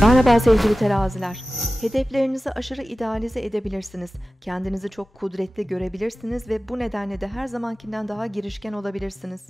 Merhaba sevgili teraziler. Hedeflerinizi aşırı idealize edebilirsiniz. Kendinizi çok kudretli görebilirsiniz ve bu nedenle de her zamankinden daha girişken olabilirsiniz.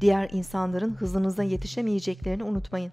Diğer insanların hızınıza yetişemeyeceklerini unutmayın.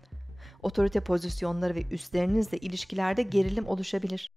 Otorite pozisyonları ve üstlerinizle ilişkilerde gerilim oluşabilir.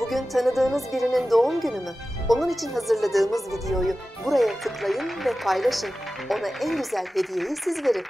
Bugün tanıdığınız birinin doğum günü mü? Onun için hazırladığımız videoyu buraya tıklayın ve paylaşın. Ona en güzel hediyeyi siz verin.